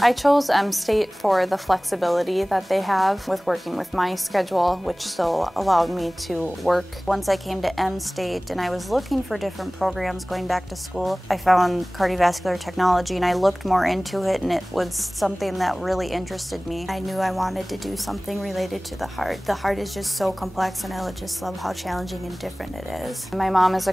I chose um, M-State for the flexibility that they have with working with my schedule, which still allowed me to work. Once I came to M-State and I was looking for different programs going back to school, I found cardiovascular technology and I looked more into it and it was something that really interested me. I knew I wanted to do something related to the heart. The heart is just so complex and I just love how challenging and different it is. My mom is a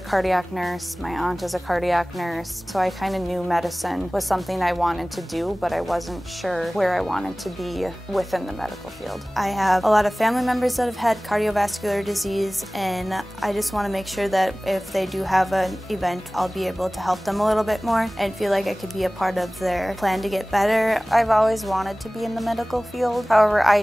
cardiac nurse, my aunt is a cardiac nurse, so I kind of knew medicine was something I wanted to do, but I wasn't sure where I wanted to be within the medical field. I have a lot of family members that have had cardiovascular disease and I just want to make sure that if they do have an event, I'll be able to help them a little bit more and feel like I could be a part of their plan to get better. I've always wanted to be in the medical field. However, I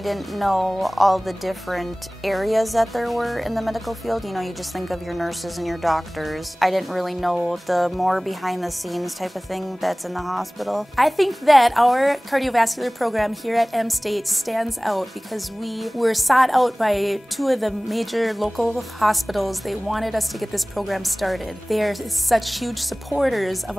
didn't know all the different areas that there were in the medical field. You know, you just think of your nurses and your doctors. I didn't really know the more behind the scenes type of thing that's in the hospital. I think that our cardiovascular program here at M-State stands out because we were sought out by two of the major local hospitals. They wanted us to get this program started. They are such huge supporters of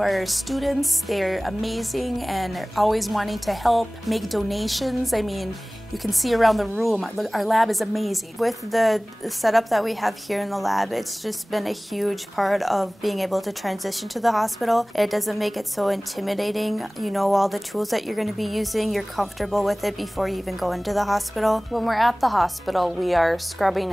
our students. They're amazing and they're always wanting to help, make donations. I mean, you can see around the room, our lab is amazing. With the setup that we have here in the lab, it's just been a huge part of being able to transition to the hospital. It doesn't make it so intimidating. You know all the tools that you're going to be using, you're comfortable with it before you even go into the hospital. When we're at the hospital, we are scrubbing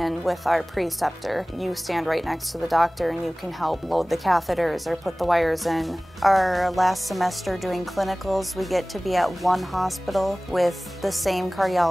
in with our preceptor. You stand right next to the doctor and you can help load the catheters or put the wires in. Our last semester doing clinicals, we get to be at one hospital with the same cardiologist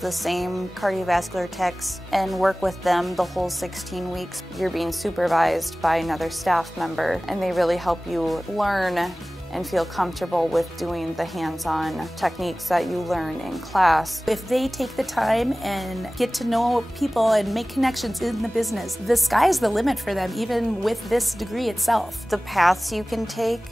the same cardiovascular techs, and work with them the whole 16 weeks. You're being supervised by another staff member, and they really help you learn and feel comfortable with doing the hands-on techniques that you learn in class. If they take the time and get to know people and make connections in the business, the sky's the limit for them, even with this degree itself. The paths you can take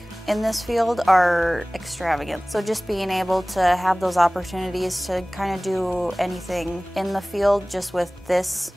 in this field are extravagant. So just being able to have those opportunities to kind of do anything in the field just with this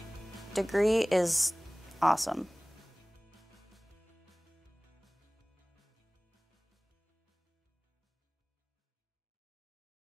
degree is awesome.